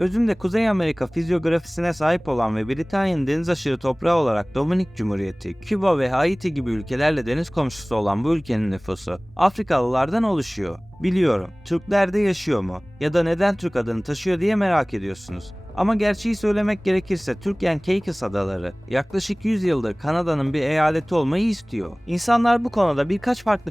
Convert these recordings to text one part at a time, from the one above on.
Özünde Kuzey Amerika fizyografisine sahip olan ve Britanya'nın deniz aşırı toprağı olarak Dominik Cumhuriyeti, Küba ve Haiti gibi ülkelerle deniz komşusu olan bu ülkenin nüfusu Afrikalılardan oluşuyor. Biliyorum, Türkler de yaşıyor mu? Ya da neden Türk adını taşıyor diye merak ediyorsunuz. Ama gerçeği söylemek gerekirse Türkiye'nin Caicos Adaları yaklaşık 100 yıldır Kanada'nın bir eyaleti olmayı istiyor. İnsanlar bu konuda birkaç farklı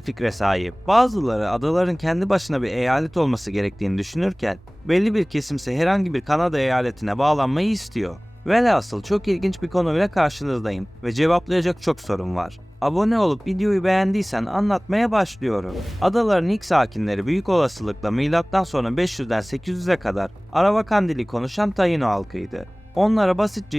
fikre sahip. Bazıları adaların kendi başına bir eyalet olması gerektiğini düşünürken belli bir kesimse herhangi bir Kanada eyaletine bağlanmayı istiyor. Velhasıl çok ilginç bir konuyla karşınızdayım ve cevaplayacak çok sorun var. Abone olup videoyu beğendiysen anlatmaya başlıyorum. Adaların ilk sakinleri büyük olasılıkla milattan sonra 500'den 800'e kadar Aravakan dili konuşan Taino halkıydı. Onlara basitçe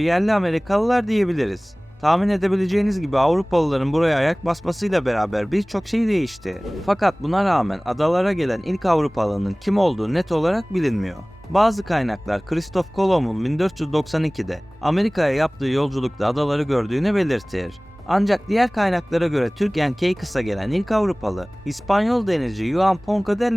yerli Amerikalılar diyebiliriz. Tahmin edebileceğiniz gibi Avrupalıların buraya ayak basmasıyla beraber birçok şey değişti. Fakat buna rağmen adalara gelen ilk Avrupalının kim olduğu net olarak bilinmiyor. Bazı kaynaklar Kristof Kolomb'un 1492'de Amerika'ya yaptığı yolculukta adaları gördüğünü belirtir. Ancak diğer kaynaklara göre Türkiye'nin Caicos'a gelen ilk Avrupalı İspanyol denizci Juan Ponce de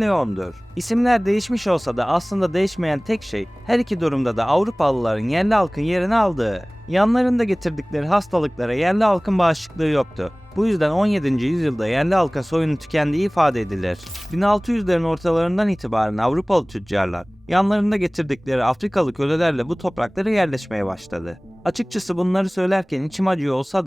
Leon'dur. İsimler değişmiş olsa da aslında değişmeyen tek şey her iki durumda da Avrupalıların yerli halkın yerini aldığı. Yanlarında getirdikleri hastalıklara yerli halkın bağışıklığı yoktu. Bu yüzden 17. yüzyılda yerli halkın soyunun tükendiği ifade edilir. 1600'lerin ortalarından itibaren Avrupalı tüccarlar yanlarında getirdikleri Afrikalı kölelerle bu topraklara yerleşmeye başladı. Açıkçası bunları söylerken içim acıyor olsa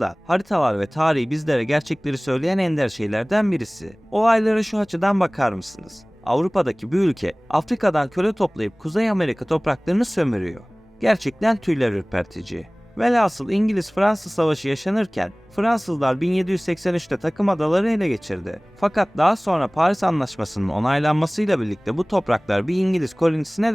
da haritalar ve tarihi bizlere gerçekleri söyleyen ender şeylerden birisi. Olaylara şu açıdan bakar mısınız? Avrupa'daki bir ülke Afrika'dan köle toplayıp Kuzey Amerika topraklarını sömürüyor. Gerçekten tüyler ürpertici. Velhasıl İngiliz-Fransız savaşı yaşanırken Fransızlar 1783'te takım adaları ele geçirdi. Fakat daha sonra Paris Anlaşması'nın onaylanmasıyla birlikte bu topraklar bir İngiliz kolonisine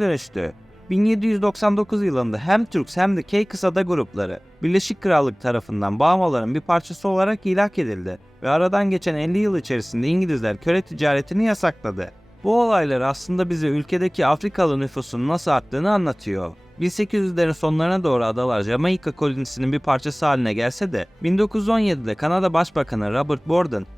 dönüştü. 1799 yılında hem Türk hem de Caicos Ada grupları Birleşik Krallık tarafından Bahamaların bir parçası olarak ilhak edildi ve aradan geçen 50 yıl içerisinde İngilizler köle ticaretini yasakladı. Bu olaylar aslında bize ülkedeki Afrikalı nüfusun nasıl arttığını anlatıyor. 1800'lerin sonlarına doğru adalar Jamaika kolonisinin bir parçası haline gelse de 1917'de Kanada Başbakanı Robert Borden,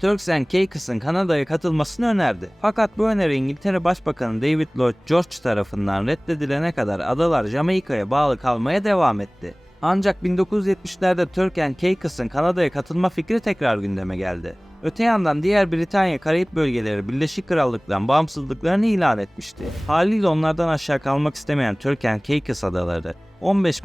Turks and Caicos'ın Kanada'ya katılmasını önerdi. Fakat bu öneri İngiltere Başbakanı David Lloyd George tarafından reddedilene kadar adalar Jamaika'ya bağlı kalmaya devam etti. Ancak 1970'lerde Turk and Caicos'ın Kanada'ya katılma fikri tekrar gündeme geldi. Öte yandan diğer Britanya Karayip bölgeleri Birleşik Krallık'tan bağımsızlıklarını ilan etmişti. Haliyle onlardan aşağı kalmak istemeyen Turk and Caicos adaları 15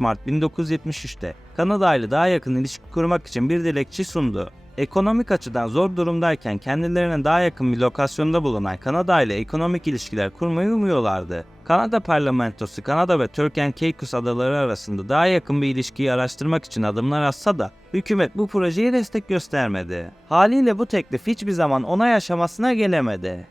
Mart 1973'te Kanada ile daha yakın ilişki kurmak için bir dilekçe sundu. Ekonomik açıdan zor durumdayken kendilerine daha yakın bir lokasyonda bulunan Kanada ile ekonomik ilişkiler kurmayı umuyorlardı. Kanada parlamentosu Kanada ve Turk and Caicos adaları arasında daha yakın bir ilişkiyi araştırmak için adımlar atsa da hükümet bu projeye destek göstermedi. Haliyle bu teklif hiçbir zaman onay aşamasına gelemedi.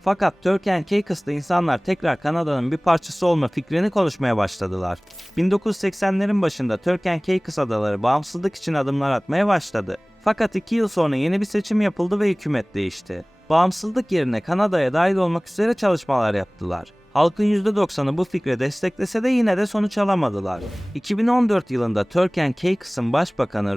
Fakat Turk and Caicos'ta insanlar tekrar Kanada'nın bir parçası olma fikrini konuşmaya başladılar. 1980'lerin başında Turk and Caicos adaları bağımsızlık için adımlar atmaya başladı. Fakat 2 yıl sonra yeni bir seçim yapıldı ve hükümet değişti. Bağımsızlık yerine Kanada'ya dahil olmak üzere çalışmalar yaptılar. Halkın %90'ı bu fikre desteklese de yine de sonuç alamadılar. 2014 yılında Turk Caicos'ın başbakanı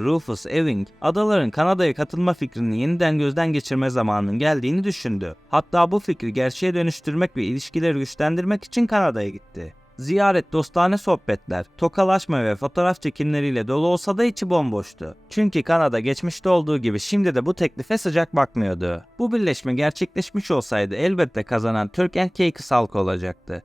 Rufus Ewing, adaların Kanada'ya katılma fikrini yeniden gözden geçirme zamanının geldiğini düşündü. Hatta bu fikri gerçeğe dönüştürmek ve ilişkileri güçlendirmek için Kanada'ya gitti. Ziyaret, dostane sohbetler, tokalaşma ve fotoğraf çekimleriyle dolu olsa da içi bomboştu. Çünkü Kanada geçmişte olduğu gibi şimdi de bu teklife sıcak bakmıyordu. Bu birleşme gerçekleşmiş olsaydı elbette kazanan Türk and Caicos halkı olacaktı.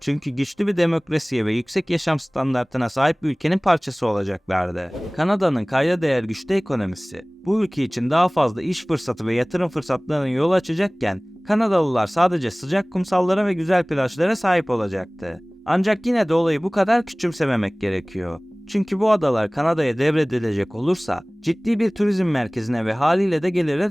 Çünkü güçlü bir demokrasiye ve yüksek yaşam standartına sahip bir ülkenin parçası olacaklardı. Kanada'nın kayda değer güçlü ekonomisi, bu ülke için daha fazla iş fırsatı ve yatırım fırsatlarının yol açacakken Kanadalılar sadece sıcak kumsallara ve güzel plajlara sahip olacaktı. Ancak yine de olayı bu kadar küçümsememek gerekiyor. Çünkü bu adalar Kanada'ya devredilecek olursa ciddi bir turizm merkezine ve haliyle de gelire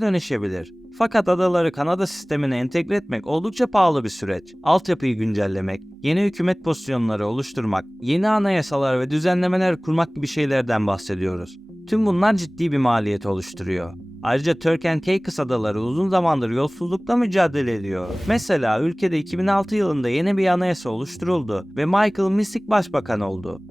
dönüşebilir. Fakat adaları Kanada sistemine entegre etmek oldukça pahalı bir süreç. Altyapıyı güncellemek, yeni hükümet pozisyonları oluşturmak, yeni anayasalar ve düzenlemeler kurmak gibi şeylerden bahsediyoruz. Tüm bunlar ciddi bir maliyet oluşturuyor. Ayrıca Turk and Caicos adaları uzun zamandır yolsuzlukla mücadele ediyor. Mesela ülkede 2006 yılında yeni bir anayasa oluşturuldu ve Michael Missick başbakan oldu.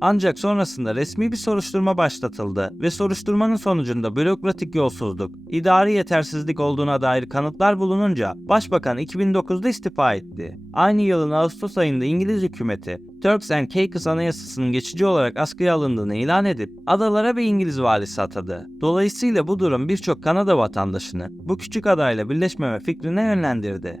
Ancak sonrasında resmi bir soruşturma başlatıldı ve soruşturmanın sonucunda bürokratik yolsuzluk, idari yetersizlik olduğuna dair kanıtlar bulununca başbakan 2009'da istifa etti. Aynı yılın Ağustos ayında İngiliz hükümeti Turks and Caicos Anayasası'nın geçici olarak askıya alındığını ilan edip adalara bir İngiliz valisi atadı. Dolayısıyla bu durum birçok Kanada vatandaşını bu küçük adayla birleşmeme fikrine yönlendirdi.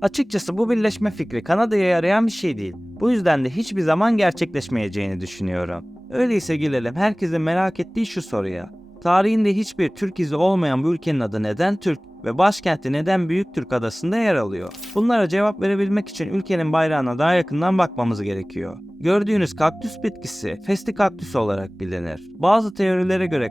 Açıkçası bu birleşme fikri Kanada'ya yarayan bir şey değil. Bu yüzden de hiçbir zaman gerçekleşmeyeceğini düşünüyorum. Öyleyse gelelim herkesin merak ettiği şu soruya. Tarihinde hiçbir Türk izi olmayan bu ülkenin adı neden Türk ve başkenti neden Büyük Türk Adası'nda yer alıyor? Bunlara cevap verebilmek için ülkenin bayrağına daha yakından bakmamız gerekiyor. Gördüğünüz kaktüs bitkisi Festi kaktüsü olarak bilinir. Bazı teorilere göre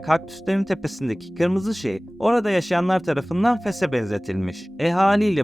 kaktüslerin tepesindeki kırmızı şey orada yaşayanlar tarafından fese benzetilmiş. E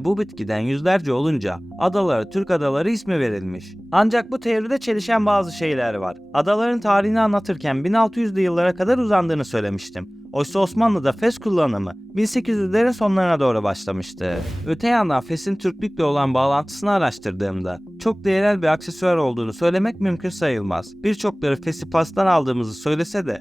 bu bitkiden yüzlerce olunca adalara Türk adaları ismi verilmiş. Ancak bu teoride çelişen bazı şeyler var. Adaların tarihini anlatırken 1600'lü yıllara kadar uzandığını söylemiştim. Oysa Osmanlı'da fes kullanımı 1800'lerin sonlarına doğru başlamıştı. Öte yandan fesin Türklükle olan bağlantısını araştırdığımda çok değerel bir aksesuar olduğunu söylemek mümkün sayılmaz. Birçokları fesi pastan aldığımızı söylese de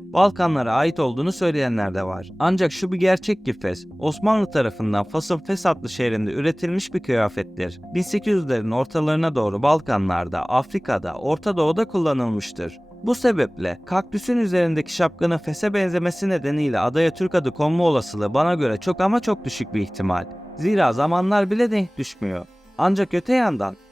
Balkanlara ait olduğunu söyleyenler de var. Ancak şu bir gerçek ki fes, Osmanlı tarafından Fas'ın Fes adlı şehrinde üretilmiş bir kıyafettir. 1800'lerin ortalarına doğru Balkanlarda, Afrika'da, Orta Doğu'da kullanılmıştır. Bu sebeple kaktüsün üzerindeki şapkanın fese benzemesi nedeniyle adaya Türk adı konma olasılığı bana göre çok ama çok düşük bir ihtimal. Zira zamanlar bile denk düşmüyor. Ancak öte yandan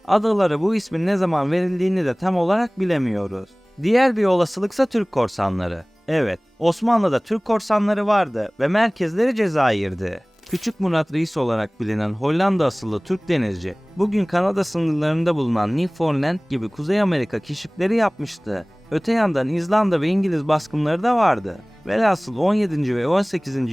adalara bu ismin ne zaman verildiğini de tam olarak bilemiyoruz. Diğer bir olasılıksa Türk korsanları. Evet, Osmanlı'da Türk korsanları vardı ve merkezleri Cezayir'di. Küçük Murat Reis olarak bilinen Hollanda asıllı Türk denizci, bugün Kanada sınırlarında bulunan Newfoundland gibi Kuzey Amerika keşifleri yapmıştı. Öte yandan İzlanda ve İngiliz baskınları da vardı. Velhasıl 17. ve 18.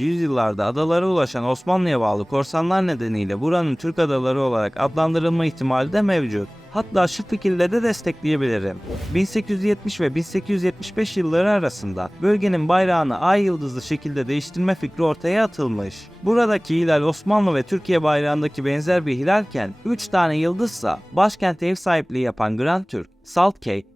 yüzyıllarda adalara ulaşan Osmanlı'ya bağlı korsanlar nedeniyle buranın Türk adaları olarak adlandırılma ihtimali de mevcut. Hatta şu fikirle de destekleyebilirim. 1870 ve 1875 yılları arasında bölgenin bayrağını ay yıldızlı şekilde değiştirme fikri ortaya atılmış. Buradaki hilal Osmanlı ve Türkiye bayrağındaki benzer bir hilalken 3 tane yıldızsa başkente ev sahipliği yapan Grand Türk, Salt Cay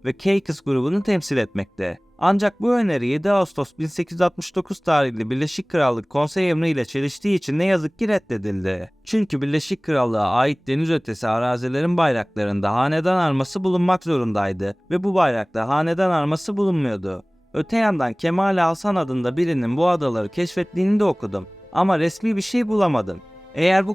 ve Caicos grubunu temsil etmekte. Ancak bu öneri 7 Ağustos 1869 tarihli Birleşik Krallık konsey emriyle çeliştiği için ne yazık ki reddedildi. Çünkü Birleşik Krallığa ait deniz ötesi arazilerin bayraklarında hanedan arması bulunmak zorundaydı ve bu bayrakta hanedan arması bulunmuyordu. Öte yandan Kemal Hasan adında birinin bu adaları keşfettiğini de okudum ama resmi bir şey bulamadım. Eğer bu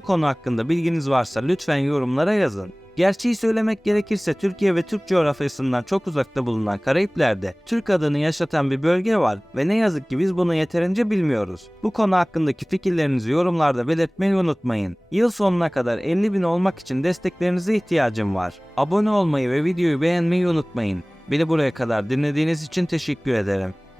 konu hakkında bilginiz varsa lütfen yorumlara yazın. Gerçeği söylemek gerekirse Türkiye ve Türk coğrafyasından çok uzakta bulunan Karayipler'de Türk adını yaşatan bir bölge var ve ne yazık ki biz bunu yeterince bilmiyoruz. Bu konu hakkındaki fikirlerinizi yorumlarda belirtmeyi unutmayın. Yıl sonuna kadar 50 bin olmak için desteklerinize ihtiyacım var. Abone olmayı ve videoyu beğenmeyi unutmayın. Beni buraya kadar dinlediğiniz için teşekkür ederim.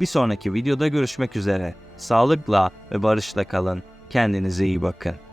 Bir sonraki videoda görüşmek üzere. Sağlıkla ve barışla kalın. Kendinize iyi bakın.